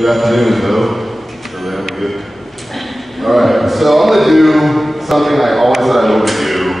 Good afternoon, Joe. Everything good? All right, so I'm gonna do something I always said I would do.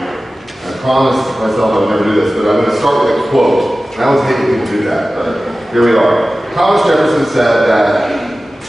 I promised myself I would never do this, but I'm gonna start with a quote. I always hate when people do that, but here we are. Thomas Jefferson said that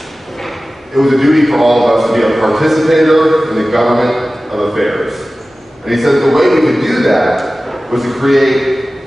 it was a duty for all of us to be a participator in the government of affairs. And he said the way we could do that was to create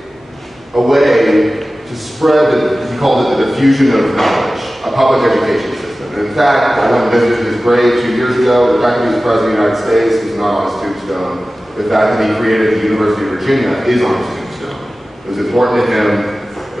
a way to spread, the, he called it the diffusion of knowledge, public education system. And in fact, I went and visited his grave two years ago. The fact that he was president of the United States was not on his tombstone. The fact that he created the University of Virginia is on his tombstone. It was important to him.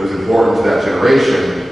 It was important to that generation.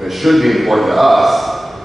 And it should be important to us.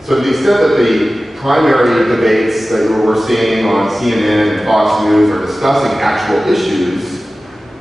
So to the extent that the primary debates that we're seeing on CNN and Fox News are discussing actual issues,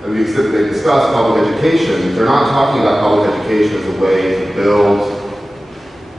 and the extent that they discuss public education, they're not talking about public education as a way to build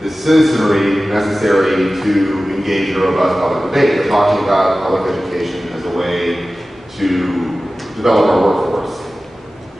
the citizenry necessary to engage in a robust public debate. They're talking about public education as a way to develop our workforce.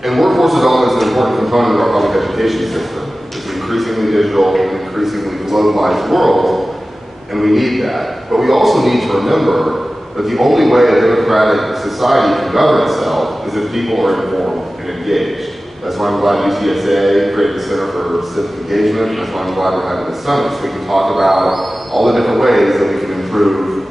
And workforce development is an important component of our public education system. It's an increasingly digital and increasingly globalized world, and we need that. But we also need to remember that the only way a democratic society can govern itself is if people are informed and engaged. That's why I'm glad UTSA created the Center for Civic Engagement. That's why I'm glad we're having this summit, so we can talk about all the different ways that we can improve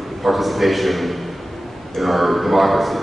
participation in our democracy.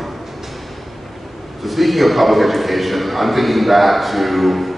So speaking of public education, I'm thinking back to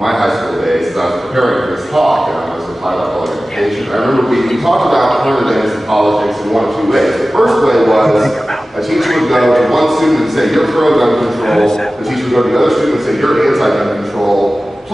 my high school days as I was preparing for this talk, and I was with highlight public education. I remember we, we talked about current events in politics in one of two ways. The first way was a teacher would go to one student and say, you're pro-gun control. The teacher would go to the other student and say, you're anti-gun control.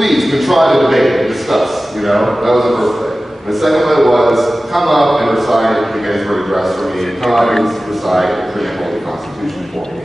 Please, to debate and discuss, you know? That was the first. And the second way was, come up and recite the Gettysburg Address for me, and come up and recite the preamble of the Constitution for me.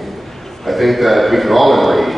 I think that we can all agree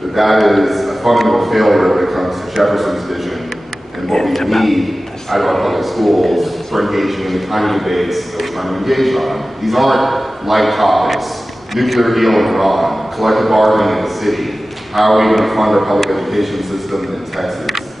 that that is a fundamental failure when it comes to Jefferson's vision and what we need out of our public schools for engaging in the kind of debates that we're trying to engage on. These aren't light topics. Nuclear deal in Iran, collective bargaining in the city, how are we going to fund our public education system in Texas,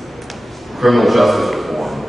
criminal justice reform.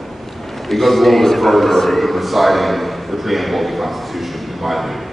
It goes a little bit further than reciting the preamble of the Constitution, in my view.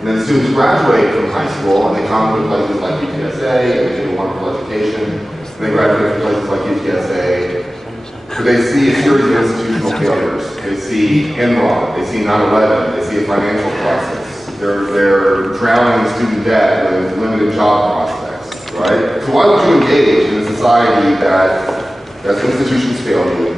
And then students graduate from high school and they come to places like UTSA and they get a wonderful education. And they graduate from places like UTSA. So they see a series of institutional failures. They see Enron, they see 9-11, they see a financial crisis. They're, they're drowning in student debt with limited job prospects, right? So why would you engage in a society that, that's institutions fail you,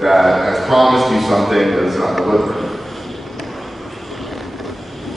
that has promised you something that is not delivering?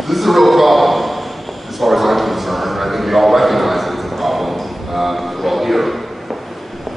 This is a real problem, as far as I'm concerned. I think we all recognize it as a problem. Um, well, here.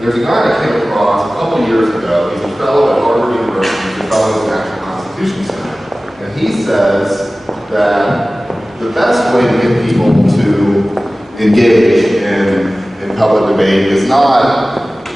There's a guy I came across a couple years ago. He's a fellow at Harvard University. He's a fellow at the National Constitution Center. And he says that the best way to get people to engage in, in public debate is not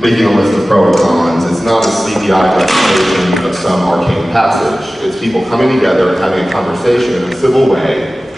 making a list of pro and cons. It's not a CPI recitation of some arcane passage. It's people coming together and having a conversation in a civil way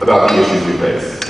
about the issues we face.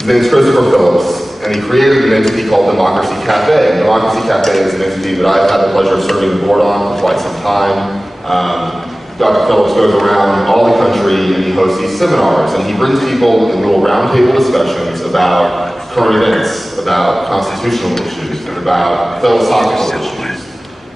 His name is Christopher Phillips, and he created an entity called Democracy Cafe. And Democracy Cafe is an entity that I've had the pleasure of serving the board on for quite some time. Um, Dr. Phillips goes around all the country and he hosts these seminars and he brings people in little roundtable discussions about current events, about constitutional issues, and about philosophical issues.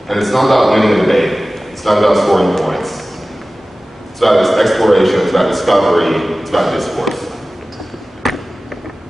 And it's not about winning a debate. It's not about scoring points. It's about exploration, it's about discovery, it's about discourse.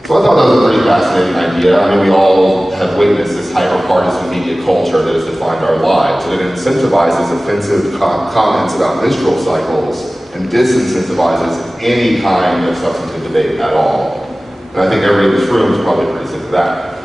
So I thought that was a pretty fascinating idea. I mean, we all have witnessed this hyper-partisan media culture that has defined our lives, it incentivizes offensive com comments about menstrual cycles and disincentivizes any kind of substantive debate at all. And I think everybody in this room is probably pretty sick of that.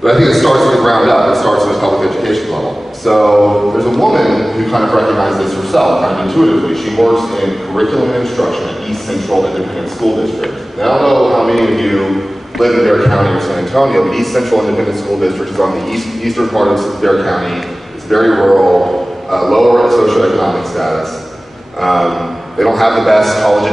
But I think it starts from the ground up. It starts at the public education level. So there's a woman who kind of recognized this herself, kind of intuitively. She works in curriculum and instruction at East Central Independent School District. Now, I don't know how many of you live in Bexar County or San Antonio, but East Central Independent School District is on the east, eastern part of Bexar County. It's very rural, uh, lower socioeconomic status. Um, They don't have the best college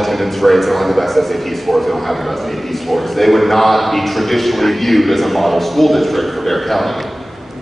attendance rates, they don't have the best SAT scores, they don't have the best AP scores. They would not be traditionally viewed as a model school district for their county,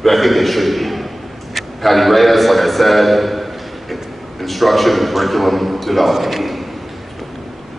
but I think they should be. Patty Reyes, like I said, instruction and curriculum development.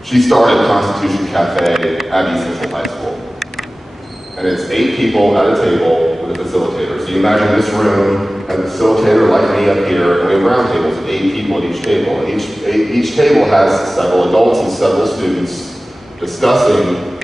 She started Constitution Cafe at East Central High School. And it's eight people at a table with a facilitator. So you imagine this room a facilitator like me up here, and we have round tables of eight people at each table. And each, each table has several adults and several students discussing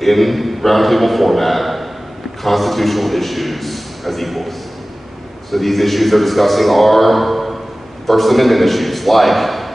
in roundtable format constitutional issues as equals. So these issues they're discussing are First Amendment issues like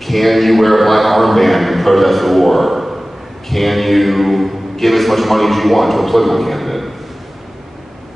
can you wear a black armband and protest the war? Can you give as much money as you want to a political candidate?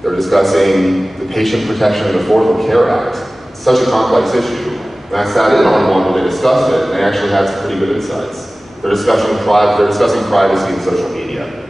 They're discussing the Patient Protection and Affordable Care Act. It's such a complex issue. And I sat in on one where they discussed it, and they actually had some pretty good insights. They're discussing, pri- they're discussing privacy and social media.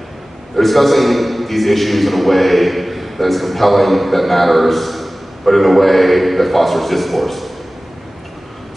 They're discussing these issues in a way that is compelling, that matters, but in a way that fosters discourse.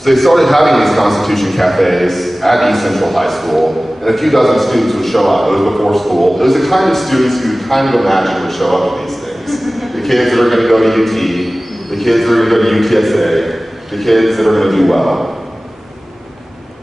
So they started having these Constitution cafes at East Central High School, and a few dozen students would show up. It was before school. It was the kind of students you kind of imagine would show up at these things. the kids that are going to go to UT, the kids that are going to go to UTSA, the kids that are going to do well.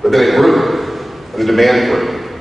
But then it grew, and the demand grew.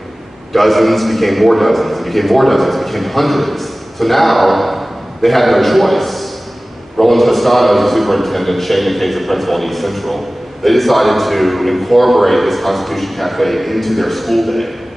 Dozens became more dozens, became more dozens, became hundreds. So now they had no choice. Roland Toscano is the superintendent, Shane McKay's the principal at East Central they decided to incorporate this Constitution Cafe into their school day.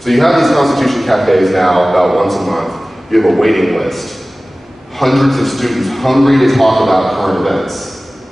So you have these Constitution Cafes now about once a month. You have a waiting list. Hundreds of students hungry to talk about current events.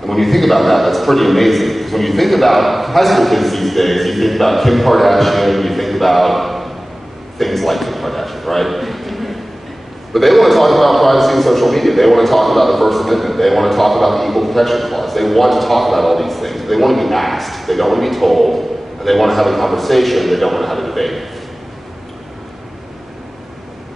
And when you think about that, that's pretty amazing. Because when you think about high school kids these days, you think about Kim Kardashian, you think about things like Kim Kardashian, right? But they want to talk about privacy and social media. They want to talk about the First Amendment. They want to talk about the Equal Protection Clause. They want to talk about all these things. They want to be asked. They don't want to be told. And they want to have a conversation. They don't want to have a debate.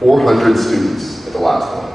400 students at the last one.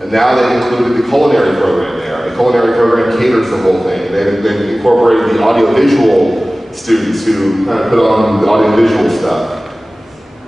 And now they've included the culinary program there. The culinary program caters the whole thing. They've, they've incorporated the audiovisual students who kind of put on the audiovisual stuff.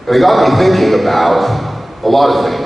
And it got me thinking about a lot of things.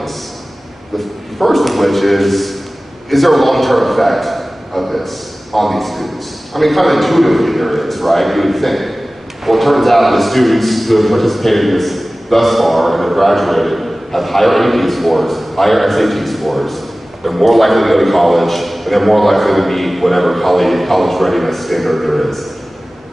First of which is, is there a long-term effect of this on these students? I mean, kind of intuitively there is, right? You would think. Well, it turns out the students who have participated in this thus far and have graduated have higher AP scores, higher SAT scores, they're more likely to go to college, and they're more likely to meet whatever college, college readiness standard there is.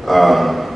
Um,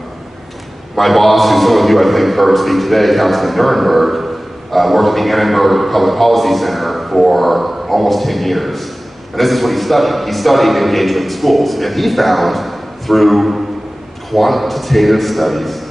my boss, who some of you I think heard speak today, Councilman Nirenberg, uh, worked at the Annenberg Public Policy Center for almost 10 years. And this is what he studied. He studied engagement in schools, and he found through quantitative studies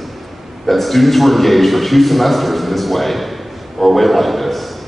that students were engaged for two semesters in this way, or a way like this,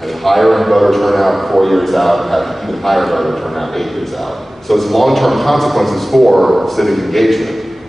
had higher voter turnout four years out, and had even higher voter turnout eight years out. So it's long-term consequences for civic engagement.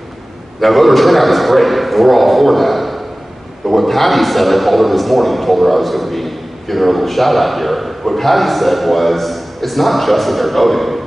Now voter turnout is great, and we're all for that. But what Patty said, I called her this morning and told her I was going to be giving her a little shout out here. What Patty said was, it's not just that they're voting,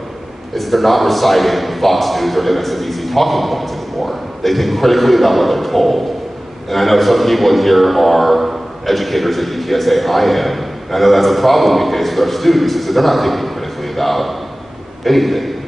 it's that they're not reciting Fox News or MSNBC talking points anymore. They think critically about what they're told. And I know some people in here are educators at UTSA, I am, and I know that's a problem we face with our students, is that they're not thinking critically about anything.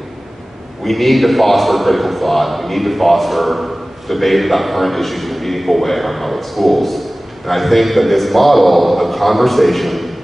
We need to foster critical thought. We need to foster debate about current issues in a meaningful way in our public schools. And I think that this model of conversation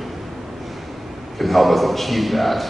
can help us achieve that.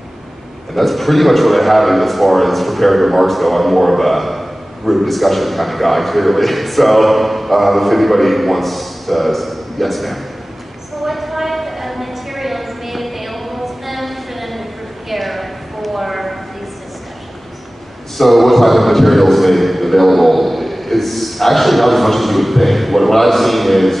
And that's pretty much what I have as far as prepared remarks go. I'm more of a group discussion kind of guy, clearly. So uh, if anybody wants to, yes ma'am. So what type of material is made available to them for them to prepare for these discussions? So what type of material is made available? It's actually not as much as you would think. What, what I've seen is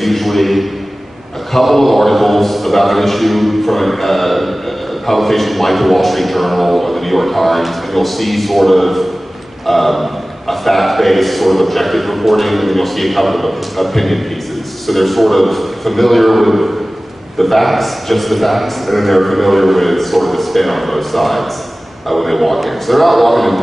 usually a couple of articles about an issue from a, a publication like the Wall Street Journal or the New York Times, and you'll see sort of um, a fact-based, sort of objective reporting, and then you'll see a couple of opinion pieces. So they're sort of familiar with the facts, just the facts, and then they're familiar with sort of the spin on both sides. uh, when they walk in. So they're not walking in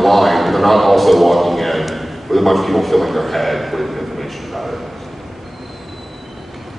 blind, but they're not also walking in with a bunch of people filling their head with information about it.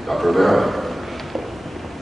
Dr. Rivera?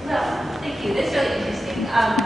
Well, thank you, that's really interesting. Um,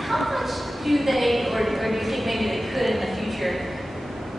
How much do they, or or do you think maybe they could in the future,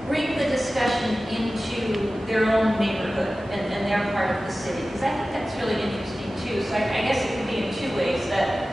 bring the discussion into their own neighborhood and and their part of the city? Because I think that's really interesting too. So I I guess it could be in two ways, that,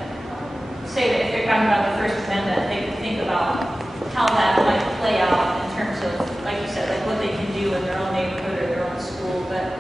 say that if they're talking about the First Amendment, they could think about how that might play out in terms of, like you said, like what they can do in their own neighborhood or their own school, but,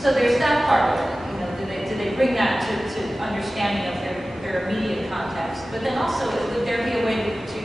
so there's that part of it, you know, do they, do they bring that to, to understanding of their, their immediate context? But then also, would there be a way to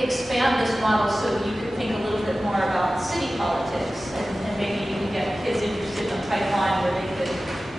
expand this model so you could think a little bit more about city politics? And, and maybe you could get kids interested in a pipeline where they could,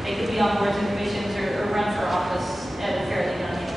they could be on boards and commissions or, or run for office at a fairly young age.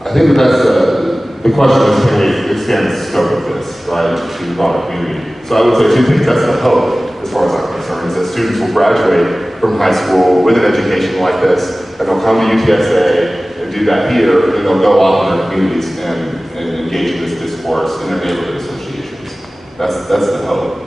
I think that that's the, the question is can we expand the scope of this, right, to the broader community? So I would say two things, that's the hope, as far as I'm concerned, is that students will graduate from high school with an education like this, and they'll come to UTSA and do that here, and they'll go off in their communities and, and engage in this discourse in their neighborhood associations. That's, that's the hope.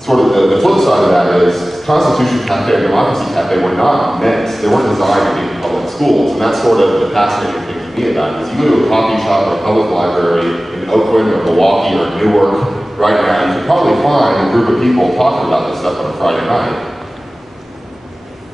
Sort of the, the flip side of that is Constitution Cafe and Democracy Cafe were not meant, they weren't designed to be public schools, and that's sort of the fascinating thing to me about it. Is you go to a coffee shop or a public library in Oakland or Milwaukee or Newark right now, you can probably find a group of people talking about this stuff on a Friday night.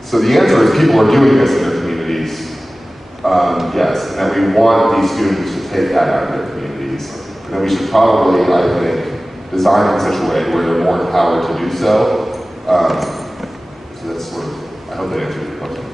So the answer is people are doing this in their communities, um, yes, and that we want these students to take that out of their communities. And that we should probably, I think, design in such a way where they're more empowered to do so. Um, so that's sort of, I hope that answers your question.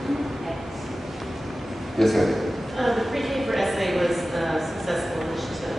Yes, Andy? Uh, The pre-K for SA was a successful initiative.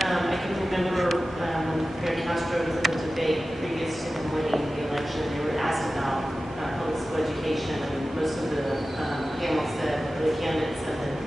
Um, I can remember um, when Mayor Castro was in the debate previous to him winning the election, they were asked about uh, public school education, and most of the um, panel said, or the candidates said that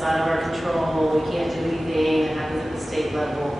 that's out of our control, we can't do anything, it happens at the state level.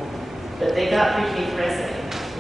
But they got pre-K for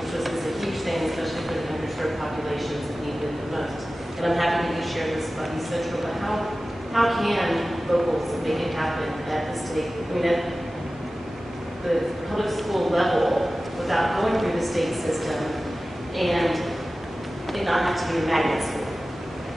which was a huge thing, especially for the underserved populations that needed it the most. And I'm happy that you shared this about East Central, but how, how can locals make it happen at the state, I mean, at the public school level without going through the state system and it not have to be a magnet school?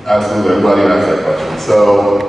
Absolutely, I'm glad you asked that question. So,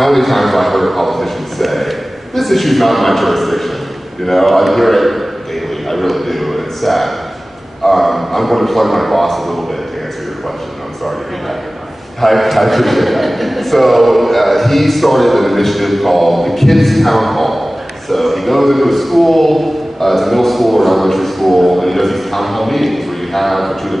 many times have I heard a politician say, this issue's not my jurisdiction? You know, I hear it daily, I really do, and it's sad. Um, I'm going to plug my boss a little bit to answer your question, I'm sorry to do that. I, I appreciate that. So, uh, he started an initiative called the Kids Town Hall. So, he goes into a school, uh, it's a middle school or elementary school, and he does these town hall meetings where you have, what you would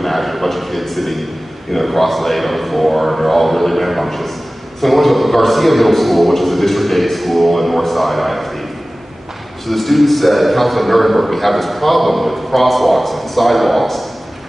imagine, a bunch of kids sitting, you know, cross-legged on the floor, and they're all really rambunctious. So I went to Garcia Middle School, which is a District 8 school in Northside ISD. So the students said, Councilman Nirenberg, we have this problem with crosswalks and sidewalks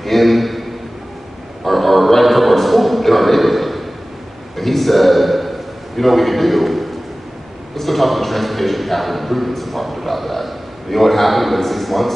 in our, our right in front of our school, in our neighborhood. And he said, you know what we can do? Let's go talk to the Transportation Capital Improvements Department about that. And you know what happened in six months?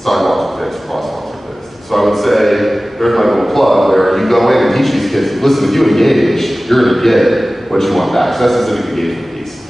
Sidewalks were fixed, crosswalks were fixed. So I would say, there's my little plug where you go in and teach these kids, listen, if you engage, you're gonna get what you want back. So that's the civic engagement piece.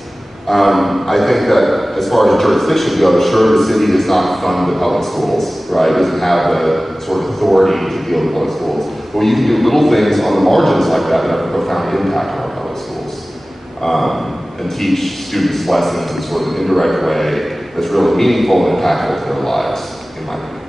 Um, I think that as far as jurisdiction goes, sure, the city does not fund the public schools, right? It doesn't have the sort of authority to deal with public schools. But you can do little things on the margins like that that have a profound impact on our public schools. Um, and teach students lessons in sort of an indirect way that's really meaningful and impactful to their lives, in my opinion.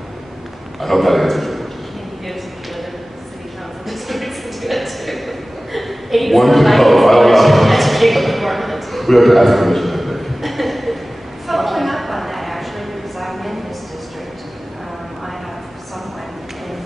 I hope that answers your question. Maybe go to the other city council districts and do it One is can hope, I don't know. We have to ask permission, I think. Following up on that, actually, because I'm in this district, um, I have someone in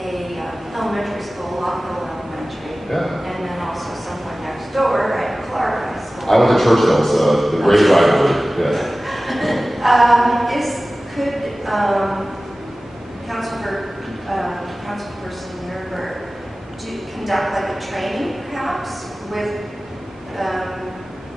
a uh, elementary school, Locke Hill Elementary, Yeah. and then also someone next door at Clark High School. I went to Churchill, so the great rivalry, yes. Um, is, could, um, Councilor, uh, Councilperson Nirenberg do, conduct like a training perhaps with, um,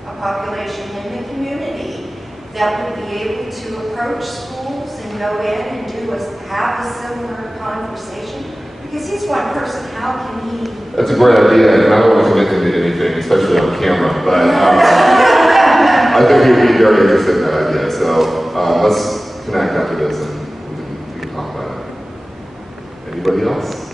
a population in the community that would be able to approach schools and go in and do a, have a similar conversation? Because he's one person, how can he? That's a great idea, and I don't want to commit to anything, especially on camera, but um, I think he would be very interested in that idea. So uh, let's connect after this and we can, we can talk about it. Anybody else?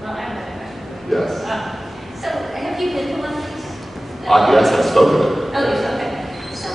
Well, I have another question. Yes. Um, So have you been to one of these? Uh, yes, I've spoken of it. Oh, yes, okay. So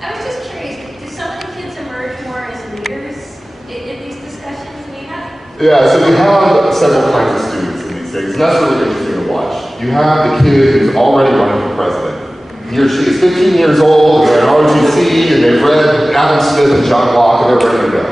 I was just curious, do some of the kids emerge more as leaders in, in these discussions we have? Yeah, so you have several kinds of students in these things, and that's really interesting to watch. You have the kid who's already running for president. He or she is 15 years old, they're in ROTC, and they've read Adam Smith and John Locke, and they're ready to go.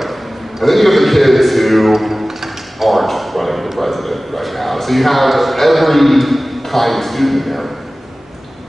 And then you have the kids who aren't running for president right now. So you have every kind of student there.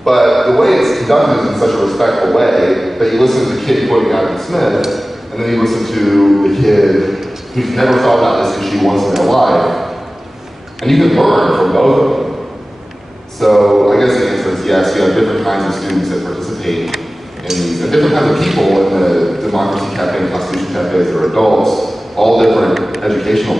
But the way it's conducted is in such a respectful way that you listen to the kid quoting Adam Smith, and then you listen to the kid who's never thought about this issue once in their life, and you can learn from both of them. So I guess the answer is yes, you have different kinds of students that participate in these, and different kinds of people in the Democracy Cafe and Constitution Cafes that are adults, all different educational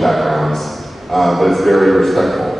backgrounds, uh, but it's very respectful.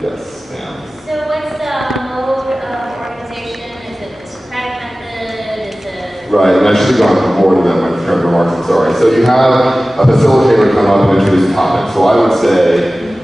Yes, ma'am. So what's the mode of organization? Is it Socratic method? Is it? Right, and I should have gone for more than that remarks, I'm sorry. So you have a facilitator come up and introduce a topic. So I would say,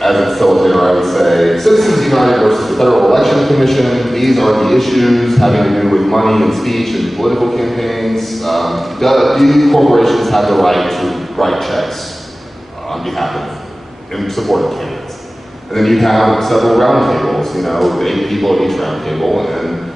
as a facilitator, I would say, Citizens United versus the Federal Election Commission, these are the issues having to do with money and speech and political campaigns. Um, do, corporations have the right to write checks on behalf of, in support of candidates? And then you have several roundtables, you know, eight people at each roundtable, and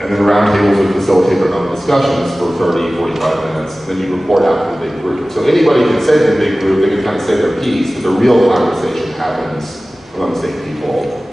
and then roundtables would facilitate their own discussions for 30, 45 minutes, and then you report out to the big group. So anybody can say to the big group, they can kind of say their piece, but the real conversation happens among the same people,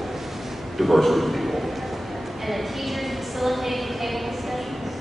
diverse group of people. And the teachers facilitating table discussions?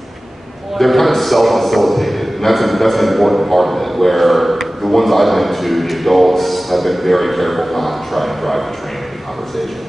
They're kind of self-facilitated, and that's, a, that's an important part of it, where the ones I've been to, the adults have been very careful not to try and drive the train in the conversation.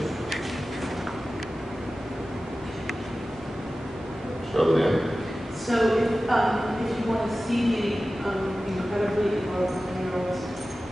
So if, um, if you want to see the, um, incredibly involved year-olds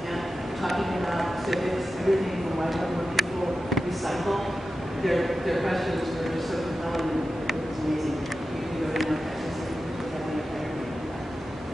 and talking about civics, everything from white when people recycle, their, their questions were just so compelling and it was amazing. You can go to that,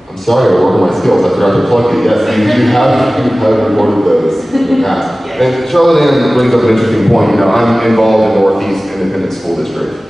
I'm sorry, I work on my skills. I forgot to plug it. Yes, you, you have you have recorded those in the past. And Charlotte Ann brings up an interesting point. You know, I'm involved in Northeast Independent School District.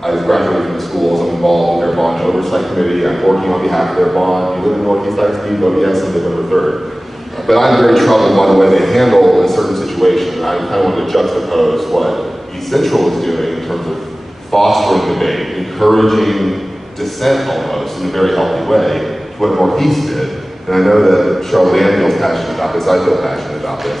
Um, I graduated from the schools. I'm involved in their bond oversight committee. I'm working on behalf of their bond. You live in Northeast ISD, vote yes on November 3rd. But I'm very troubled by the way they handle a certain situation. I kind of want to juxtapose what East Central is doing in terms of fostering debate, encouraging dissent almost in a very healthy way to what Northeast did. And I know that Charlotte Ann feels passionate about this. I feel passionate about this.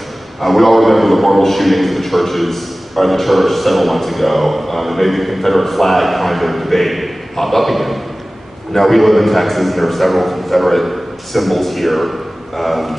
Uh, we all remember the horrible shootings at the churches, or the church several months ago. Um, and maybe the Confederate flag kind of debate popped up again. Now we live in Texas, and there are several Confederate symbols here, um,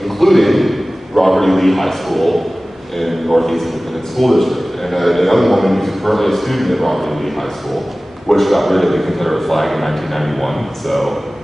including Robert E. Lee High School in Northeast Independent School District. And a, a young woman who's currently a student at Robert E. Lee High School, which got rid of the Confederate flag in 1991. So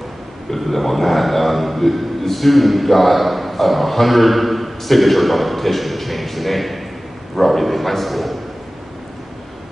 good for them on that. Um, the, the student got, I don't know, 100 signatures on a petition to change the name, of Robert. Lee High School.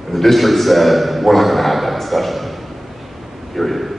And the district said, we're not going to have that discussion. Period.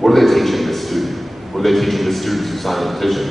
What are they teaching this student? What are they teaching the students who signed the petition?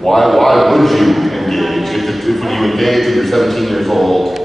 Why, why would you engage? If, if when you engage and you're 17 years old,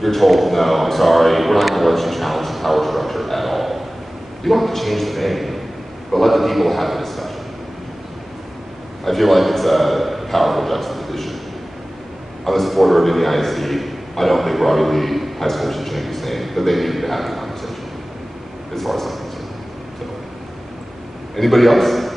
you're told, no, I'm sorry, we're not going to let you challenge the power structure at all. You don't have to change the name, but let the people have the discussion. I feel like it's a powerful juxtaposition. I'm a supporter of any ISD. I don't think Robbie Lee High School should change its name, but they need to have the conversation, as far as I'm concerned. So. Anybody else?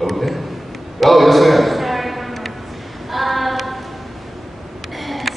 Okay. Oh, yes, ma'am. Sorry, one more. Um,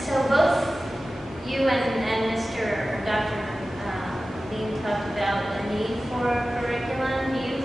So both you and, and Mr. or Dr. uh, Lean talked about the need for a curriculum. Do you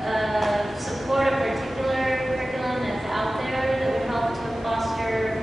uh, support a particular curriculum that's out there that would help to foster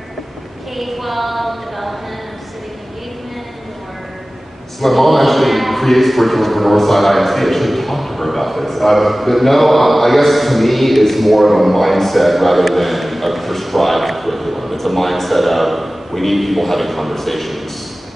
K-12 development of civic engagement or? So my mom actually creates curriculum for Northside ISD. I should have talked to her about this. Uh, but no, uh, I guess to me it's more of a mindset rather than a prescribed curriculum. It's a mindset of we need people having conversations.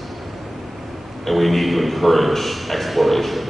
And we need to encourage exploration.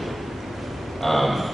Um,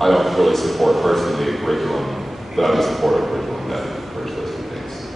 I don't really support personally a curriculum, but I would support a curriculum that encourages those two things.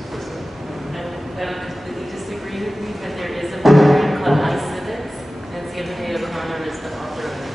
I I don't completely disagree with you, but there is a program called iCivics, and Sandra Day O'Connor is the author of it.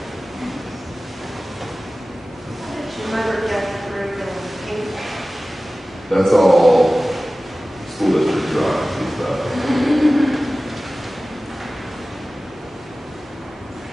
Did you ever get the curriculum? That's all school district drives and stuff.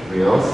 Anything else?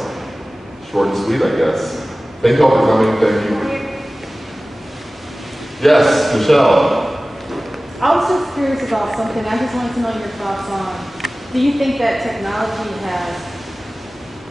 Short and sweet, I guess. Thank you all for coming, thank you. Yes, Michelle? I was just curious about something. I just wanted to know your thoughts on, do you think that technology has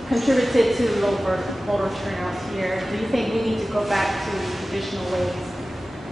contributed to low voter voter turnout here? Do you think we need to go back to traditional ways?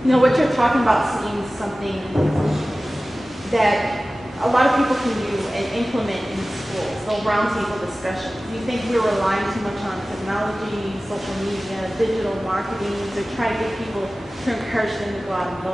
You know, what you're talking about seems something that a lot of people can do and implement in schools, so roundtable discussions. Do you think we're relying too much on technology, social media, digital marketing to try to get people to encourage them to go out and vote?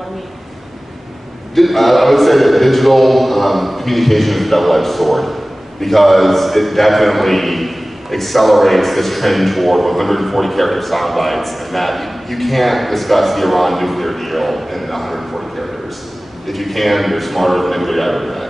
I would say that digital um, communication is a double-edged sword because it definitely accelerates this trend toward 140 character sound bites and that you can't discuss the Iran nuclear deal in 140 characters. If you can, you're smarter than anybody I've ever.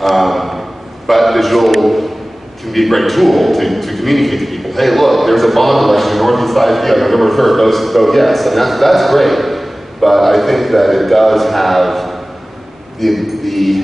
Um, but digital can be a great tool to, to communicate to people. Hey, look, there's a bond election in Northeast ISD on November 3rd. Vote, vote yes, and that's that's great. But I think that it does have the, the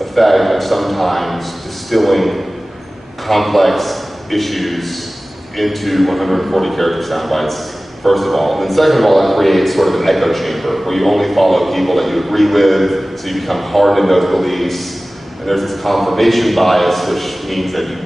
effect of sometimes distilling complex issues into 140 character sound bites, first of all. And then second of all, it creates sort of an echo chamber where you only follow people that you agree with, so you become hardened in those beliefs. And there's this confirmation bias, which means that you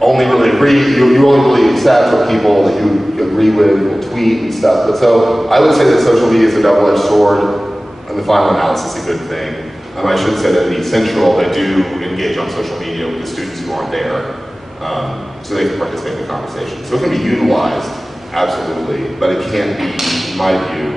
only really agree, you, you only really accept what people that you agree with will tweet and stuff. But so I would say that social media is a double-edged sword. And the final analysis is a good thing. Um, I should say that in East Central, they do engage on social media with the students who aren't there, um, so they can participate in the conversation. So it can be utilized, absolutely, but it can't be, in my view,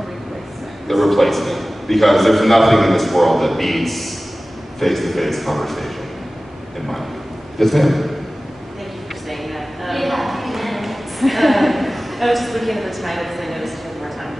a replacement. the replacement. Because there's nothing in this world that beats face-to-face conversation, in my view. Yes, ma'am? Thank you for saying that. Um, Yeah. uh, I was just looking at the time because I noticed it one more time.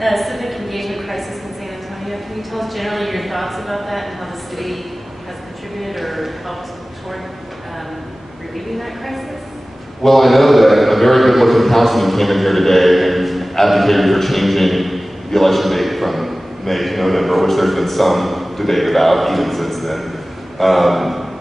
Uh, civic engagement crisis in San Antonio, can you tell us generally your thoughts about that and how the city has contributed or helped toward um, relieving that crisis? Well, I know that a very good-looking councilman came in here today and advocated for changing the election date from May to November, which there's been some debate about even since then. Um,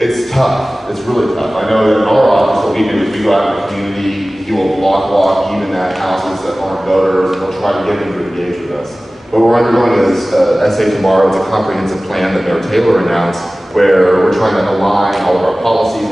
it's tough. It's really tough. I know that in our office, what we do is we go out in the community, you will block walk even at houses that aren't voters, and we'll try to get them to engage with us. What we're undergoing is uh, SA Tomorrow. It's a comprehensive plan that Mayor Taylor announced where we're trying to align all of our policies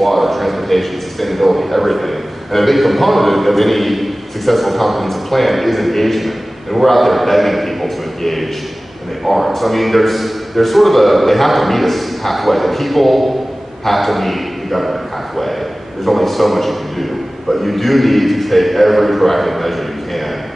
water, transportation, sustainability, everything. And a big component of, any successful comprehensive plan is engagement. And we're out there begging people to engage, and they aren't. So I mean, there's there's sort of a they have to meet us halfway. The people have to meet the government halfway. There's only so much you can do, but you do need to take every proactive measure you can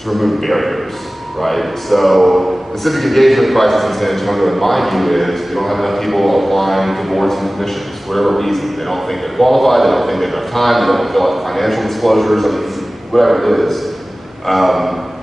to remove barriers, right? So the civic engagement crisis in San Antonio, in my view, is you don't have enough people applying to boards and commissions for whatever reason. They don't think they're qualified, they don't think they have enough time, they don't fill out financial disclosures, I mean, whatever it is. Um,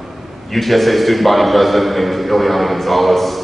UTSA student body president, named name Ileana Gonzalez.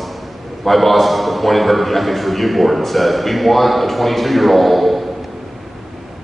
My boss appointed her to the ethics review board and said, we want a 22-year-old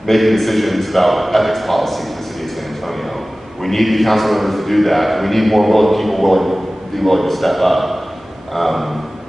making decisions about ethics policy in the city of San Antonio. We need the council members to do that. We need more willing people willing be willing to step up. Um,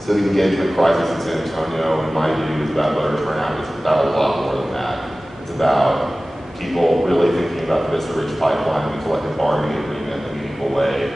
civic engagement crisis in San Antonio, in my view, is about voter turnout. It's about a lot more than that. It's about people really thinking about the Vista Ridge pipeline and collective bargaining agreement in a meaningful way.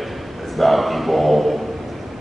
It's about people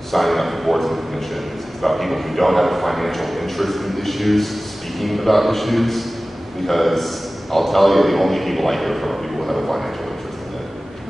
signing up for boards and commissions. It's about people who don't have a financial interest in issues, speaking about issues, because I'll tell you, the only people I hear from are people who have a financial.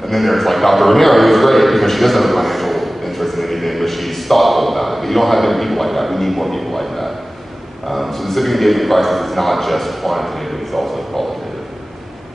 And then there's like Dr. Romero, who's great because she doesn't have a financial interest in anything, but she's thoughtful about it. But you don't have many people like that. We need more people like that. Um, so the civic engagement crisis is not just quantitative, it's also qualitative.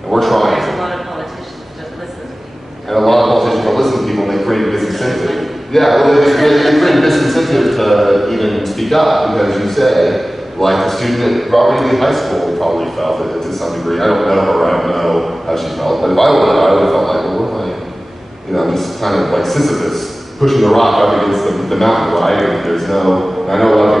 And we're trying. There's a lot of politicians just listen to people. And a lot of politicians don't listen to people and they create a disincentive. Yeah, well, it's, it's very disincentive to even speak up because you say, like a student at Robert E. High School probably felt it to some degree. I don't know her, I don't know how she felt, but if I would have, I would have felt like, well, what am I, you know, I'm just kind of like Sisyphus pushing the rock up against the, the mountain, right? And there's no, I know a lot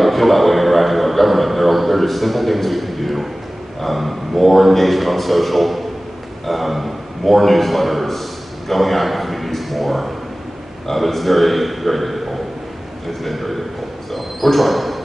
of people feel that way interacting with our government. There are, there are just simple things we can do. Um, more engagement on social, um, more newsletters, going out in communities more. Uh, but it's very, very difficult. It's been very difficult. So we're trying.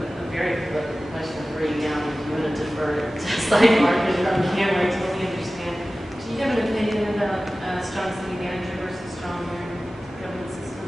A very political question for you now, if you want to defer it to side market from camera, I totally understand. Do you have an opinion about uh, strong city manager versus strong government system?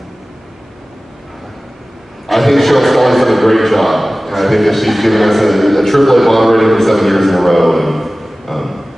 I think Sheryl Sculley's done a great job, and I think that she's given us a, A bond rating for seven years in a row, and um,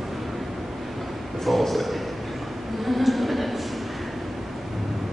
that's all I'll say.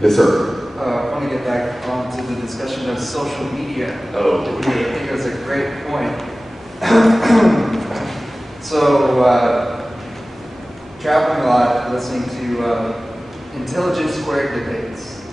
Yes, sir. Uh, I want to get back onto the discussion of social media. Oh, I think it was a great point. so, uh, traveling a lot, listening to uh, Intelligence Squared debates.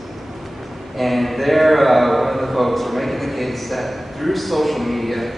And there, uh, one of the folks were making the case that through social media,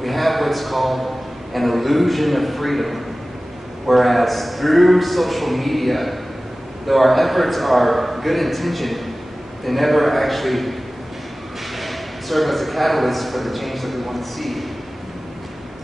we have what's called an illusion of freedom. Whereas through social media, though our efforts are good intention, they never actually serve as a catalyst for the change that we want to see.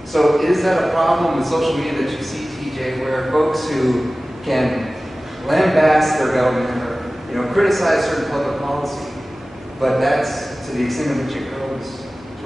So is that a problem with social media that you see, TJ, where folks who can lambast their government or you know criticize certain public policy, but that's to the extent in which it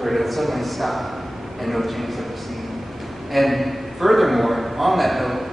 where it'll suddenly stop and no change ever seen. And furthermore, on that note,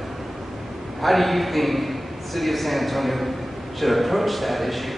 how do you think the city of San Antonio should approach that issue?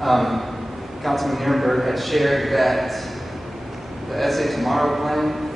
Um, Councilman Nirenberg had shared that the SA Tomorrow plan,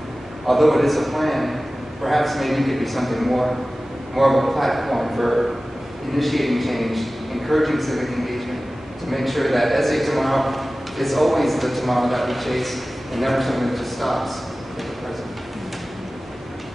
although it is a plan, perhaps maybe could be something more, more of a platform for initiating change, encouraging civic engagement, to make sure that SA Tomorrow is always the tomorrow that we chase and never something that just stops at the present.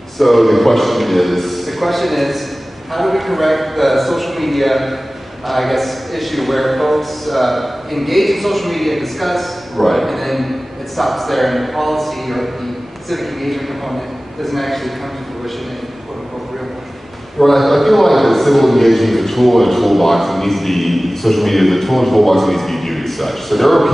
So the question is, The question is, how do we correct the social media, uh, I guess, issue where folks uh, engage in social media, and discuss, Right. and then it stops there, and the policy or the civic engagement component doesn't actually come to fruition in quote unquote real life? Right, I feel like the civil engagement is a tool in a toolbox and needs to be, social media is a tool in a toolbox and needs to be such. So there are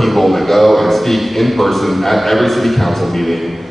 people that go and speak in person at every city council meeting.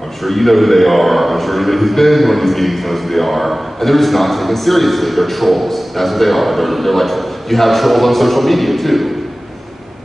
I'm sure you know who they are, I'm sure anybody who's been to one of these meetings knows who they are, and they're just not taken seriously, they're trolls, that's what they are, they're, they're like, you have trolls on social media too.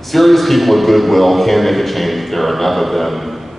Serious people with goodwill can make a change, there are enough of them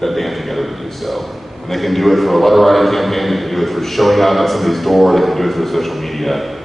that band together to do so. And they can do it for a letter writing campaign, they can do it for showing up at somebody's door, they can do it through social media.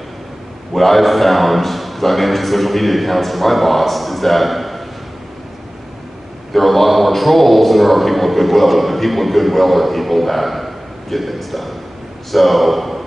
What I've found, because I manage the social media accounts for my boss, is that there are a lot more trolls than there are people with goodwill. The people with goodwill are people that get things done. So,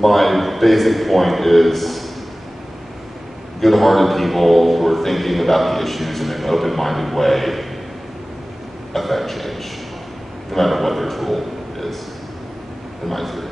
my basic point is good-hearted people who are thinking about the issues in an open-minded way affect change, no matter what their tool is, in my experience.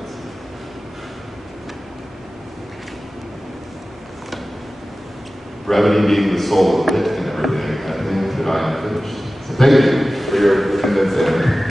Brevity being the soul of wit and everything, I think that I am finished. So thank you for your attendance and